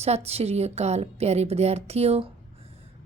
ਸਤਿ ਸ਼੍ਰੀ ਅਕਾਲ ਪਿਆਰੇ ਵਿਦਿਆਰਥੀਓ।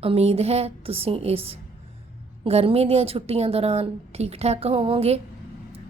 ਉਮੀਦ ਹੈ ਤੁਸੀਂ ਇਸ ਗਰਮੀ ਦੀਆਂ ਛੁੱਟੀਆਂ ਦੌਰਾਨ ਠੀਕ ਠਾਕ ਹੋਵੋਗੇ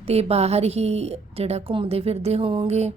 ਤੇ ਬਾਹਰ ਹੀ ਜਿਹੜਾ ਘੁੰਮਦੇ ਫਿਰਦੇ ਹੋਵੋਗੇ।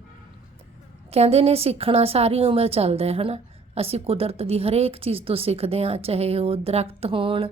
ਕਹਿੰਦੇ ਨੇ ਸਿੱਖਣਾ ਸਾਰੀ ਉਮਰ ਚੱਲਦਾ ਹੈ, ਹਨਾ? ਅਸੀਂ ਕੁਦਰਤ ਦੀ ਹਰੇਕ ਚੀਜ਼ ਤੋਂ ਸਿੱਖਦੇ ਹਾਂ, ਚਾਹੇ ਉਹ ਦਰਖਤ ਹੋਣ,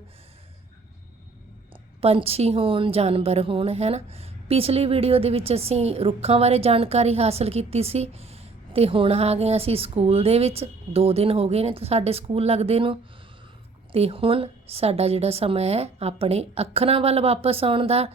ਪੰਛੀ ਹੋਣ, ਜਾਨਵਰ ਹੋਣ, ਹੈ ਨਾ? ਪਿਛਲੀ ਵੀਡੀਓ ਦੇ ਵਿੱਚ ਅਸੀਂ ਰੁੱਖਾਂ ਬਾਰੇ ਜਾਣਕਾਰੀ ਹਾਸਲ ਕੀਤੀ ਸੀ। ਤੇ ਹੁਣ ਆ ਗਏ ਅਸੀਂ ਸਕੂਲ ਦੇ ਵਿੱਚ 2 ਦਿਨ ਹੋ ਗਏ ਨੇ ਤੇ ਸਾਡੇ ਸਕੂਲ ਲੱਗਦੇ ਨੂੰ। ਤੇ ਹੁਣ ਸਾਡਾ ਜਿਹੜਾ ਸਮਾਂ ਹੈ, ਆਪਣੇ ਅੱਖਰਾਂ ਵੱਲ ਵਾਪਸ ਆਉਣ ਦਾ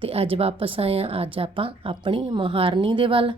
ਤੇ ਅੱਜ ਵਾਪਸ ਆਏ ਹਾਂ, ਅੱਜ ਆਪਾਂ ਆਪਣੀ ਮਹਾਰਨੀ ਦੇ ਵੱਲ।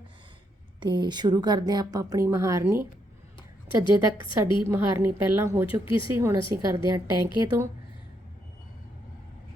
ਤੇ ਸ਼ੁਰੂ ਕਰਦੇ ਹਾਂ ਆਪਾਂ ਆਪਣੀ ਮਹਾਰਨੀ। ਝੱਜੇ ਤੱਕ ਸਾਡੀ ਮਹਾਰਨੀ ਪਹਿਲਾਂ ਹੋ ਚੁੱਕੀ ਸੀ, ਹੁਣ ਅਸੀਂ ਕਰਦੇ ਹਾਂ ਟੈਂਕੇ ਤੋਂ।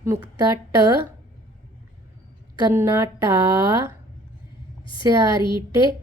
ਮੁਕਤਾ ਟ, ਕੰਨਾ ਟਾ, ਸਿਆਰੀ ਟੇ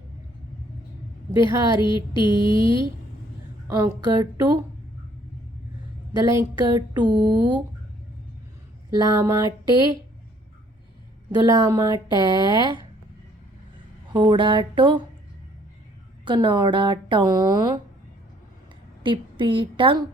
ਬਿਹਾਰੀ ਟੀ, ਔਂਕਰ ਟੂ, ਦਲੈਂਕਰ ਟੂ, ਲਾਮਾ ਟੇ, ਦੁਲਾਮਾ ਟੈ, ਹੋੜਾ ਟੋ, ਕਨੌੜਾ ਟੌਂ, ਟਿੱਪੀ ਟੰਗ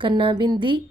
ਕੰਨਾ ਬਿੰਦੀ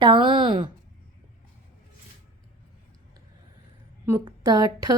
ਟਾਂ। ਮੁਕਤਾ ਠ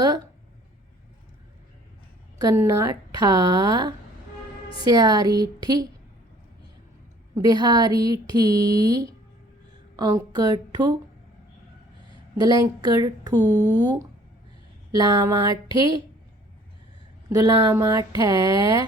ਕੰਨਾ ਠਾ, ਸਿਆਰੀ ਠੀ, ਬਿਹਾਰੀ ਠੀ ਔਂਕਰ ਠੂ ਦਲੈਂਕਰ ਠੂ ਲਾਮਾ ਠੇ ਦੁਲਾਮਾ ਠੈ,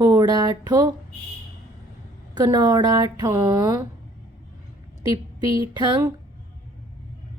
ਹੋੜਾ ਠੋ, ਕਨੌੜਾ ਠੋਂ, ਟਿੱਪੀ ਠੰਗ,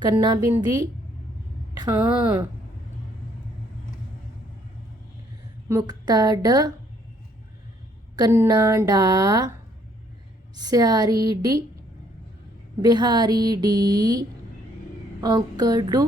ਕੰਨਾ ਬਿੰਦੀ ਠਾਂ। ਮੁਕਤਾ ਡ ਕੰਨਾ ਡਾ ਸਿਆਰੀ ਡੀ, ਬਿਹਾਰੀ ਡੀ, ਔਂਕੜ ਡੂ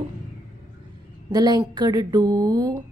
ਦਲੈਂਕੜ ਡੂ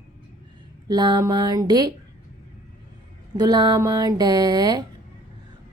ਲਾਮਾਂਡੇ ਦੁਲਾਮਾ ਡੈ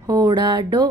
ਹੋੜਾ ਡੋ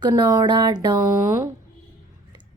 ਕਨੌੜਾ ਡੌਂ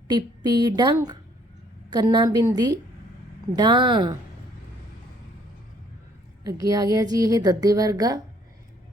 ਟਿੱਪੀ ਡੰਗ ਕੰਨਾ ਬਿੰਦੀ ਡਾਂ। ਅੱਗੇ ਆ ਗਿਆ ਜੀ ਇਹ ਦੱਦੇ ਵਰਗਾ।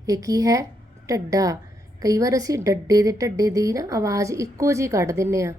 ਇਹ ਕੀ ਹੈ? ਢੱਡਾ। ਕਈ ਵਾਰ ਅਸੀਂ ਡੱਡੇ ਦੇ ਢੱਡੇ ਦੀ ਨਾ ਆਵਾਜ਼ ਇੱਕੋ ਜਿਹੀ ਕੱਢ ਦਿੰਨੇ ਆ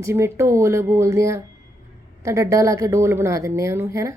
ਜਿਵੇਂ ਢੋਲ ਬੋਲਦੇ ਆ ਤਾਂ ਡੱਡਾ ਲਾ ਕੇ ਡੋਲ ਬਣਾ ਦਿੰਨੇ ਆ ਉਹਨੂੰ, ਹੈ ਨਾ?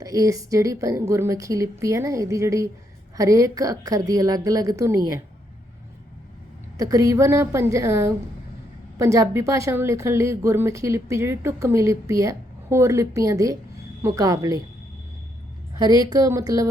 ਤਾਂ ਇਸ ਜਿਹੜੀ ਪੰ- ਗੁਰਮੁਖੀ ਲਿਪੀ ਹੈ ਨਾ, ਇਹਦੀ ਜਿਹੜੀ ਹਰੇਕ ਅੱਖਰ ਦੀ ਅਲੱਗ-ਅਲੱਗ ਧੁਨੀ ਹੈ। ਤਕਰੀਬਨ ਪੰਜਾਬੀ ਭਾਸ਼ਾ ਨੂੰ ਲਿਖਣ ਲਈ ਗੁਰਮੁਖੀ ਲਿਪੀ ਜਿਹੜੀ ਢੁਕਵੀਂ ਲਿਪੀ ਹੈ, ਹੋਰ ਲਿਪੀਆਂ ਦੇ ਮੁਕਾਬਲੇ। ਹਰੇਕ ਮਤਲਬ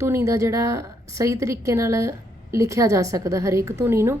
ਧੁਨੀ ਦਾ ਜਿਹੜਾ ਸਹੀ ਤਰੀਕੇ ਨਾਲ ਲਿਖਿਆ ਜਾ ਸਕਦਾ ਹਰੇਕ ਧੁਨੀ ਨੂੰ,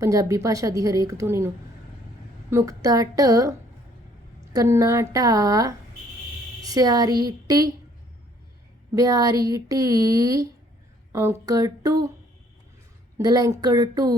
ਪੰਜਾਬੀ ਭਾਸ਼ਾ ਦੀ ਹਰੇਕ ਧੁਨੀ ਨੂੰ। ਮੁਕਤਾ ਟ, ਕੰਨਾ ਢਾ, ਸਿਆਰੀ ਟੀ, ਬਿਆਰੀ ਟੀ, ਔਂਕੜ ਟੂ, ਦਲੈਂਕੜ ਟੂ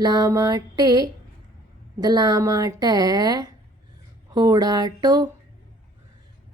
ਲਾਮਾ ਟੇ ਦਲਾਮਾ ਟੈ ਹੋੜਾ ਟੋ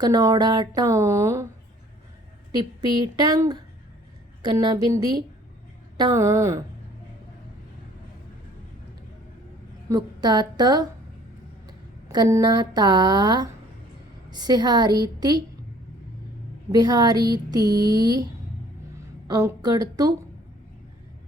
ਕਨੌੜਾ ਟੌਂ ਟਿੱਪੀ ਟੰਗ ਕੰਨਾ ਬਿੰਦੀ ਢਾਂ। ਮੁਕਤਾ ਤ, ਕੰਨਾ ਤਾ, ਸਿਹਾਰੀ ਤੀ, ਬਿਹਾਰੀ ਤੀ, ਔਂਕੜ ਤੂ,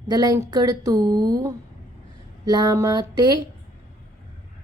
ਦਲੈਂਕੜ ਤੂ, ਲਾਮਾ ਤੇ,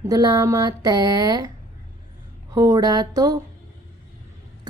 ਦੁਲਾਮਾ ਤੈ, ਹੋੜਾ ਤੋ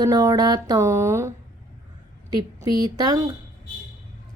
ਕਨੌੜਾ ਤੋਂ ਟਿੱਪੀ ਤੰਗ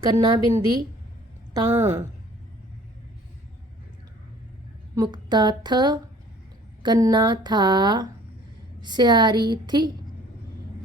ਕੰਨਾ ਬਿੰਦੀ ਤਾਂ। ਮੁਕਤਾ ਥ ਕੰਨਾ ਥਾ ਸਿਆਰੀ ਥੀ,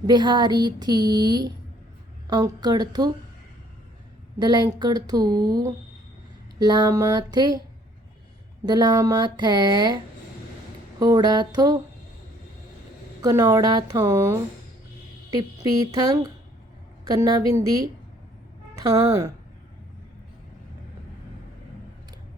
ਬਿਹਾਰੀ ਥੀ ਔਂਕੜ ਥੂ, ਦਲੈਂਕੜ ਥੂ ਲਾਮਾ ਥੇ, ਦਲਾਮਾ ਥੈ ਹੋੜਾ ਥੋ, ਕਨੌੜਾ ਥੋਂ ਟਿੱਪੀ ਥੰਗ, ਕੰਨਾ ਬਿੰਦੀ, ਥਾਂ।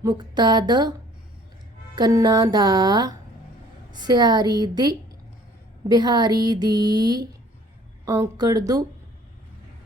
ਮੁਕਤਾ ਦ, ਕੰਨਾ ਦਾ। ਸਿਆਰੀ ਦੀ, ਬਿਹਾਰੀ ਦੀ। ਔਂਕੜ ਦੂ,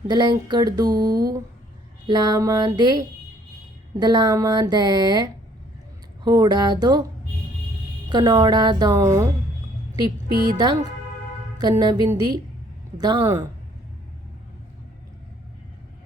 ਦਲੈਂਕੜ ਦੂ। ਲਾਮਾ ਦੇ ਦਲਾਮਾ ਦੇ। ਹੋੜਾ ਦੋ, ਕਨੌੜਾ ਦੋ। ਟਿੱਪੀ ਦੰਗ, ਕੰਨਾ ਬਿੰਦੀ ਦਾਂ।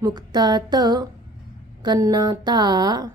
ਮੁਕਤਾ ਤ ਕੰਨਾ ਧਾ,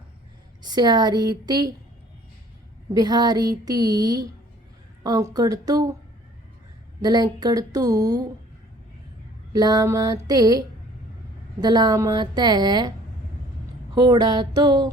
ਸਿਆਰੀ ਤੀ ਬਿਹਾਰੀ ਤੀ ਔਂਕੜ ਤੂ ਦਲੈਂਕੜ ਤੂ ਲਾਮਾ ਤੇ ਦਲਾਮਾ ਤੈ ਹੋੜਾ ਤੋ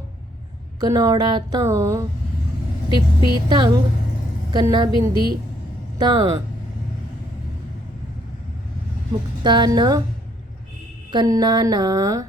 ਕਨੌੜਾ ਤੋਂ ਟਿੱਪੀ ਤੰਗ ਕੰਨਾ ਬਿੰਦੀ ਤਾਂ ਮੁਕਤਾ ਨ ਕੰਨਾ ਨਾ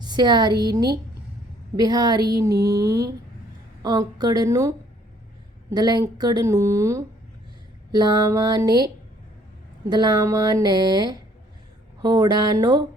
ਸਿਆਰੀ ਨੀ ਬਿਹਾਰੀ ਨੀ ਔਂਕੜ ਨੂੰ, ਦਲੈਂਕੜ ਨੂੰ, ਲਾਵਾਂ ਨੇ, ਦਲਾਵਾਂ ਨੇ, ਹੋੜਾ ਨੋ,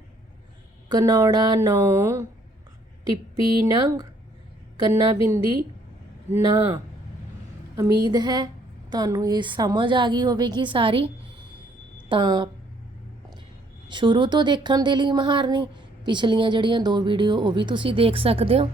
ਕਨੌੜਾ ਨੌ, ਟਿੱਪੀ ਨੰਗ, ਕੰਨਾ ਬਿੰਦੀ ਨਾ। ਉਮੀਦ ਹੈ ਤੁਹਾਨੂੰ ਇਹ ਸਮਝ ਆ ਗਈ ਹੋਵੇਗੀ ਸਾਰੀ। ਤਾਂ ਸ਼ੁਰੂ ਤੋਂ ਦੇਖਣ ਦੇ ਲਈ ਮਹਾਰਨੀ ਪਿਛਲੀਆਂ ਜਿਹੜੀਆਂ ਦੋ ਵੀਡੀਓ ਉਹ ਵੀ ਤੁਸੀਂ ਦੇਖ ਸਕਦੇ ਹੋ।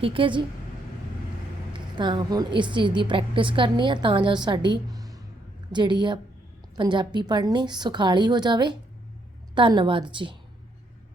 ਠੀਕ ਹੈ ਜੀ? ਤਾਂ ਹੁਣ ਇਸ ਚੀਜ਼ ਦੀ ਪ੍ਰੈਕਟਿਸ ਕਰਨੀ ਹੈ ਤਾਂ ਜੋ ਸਾਡੀ ਜਿਹੜੀ ਆ ਪੰਜਾਬੀ ਪੜ੍ਹਨੀ ਸੁਖਾਲੀ ਹੋ ਜਾਵੇ। ਧੰਨਵਾਦ ਜੀ।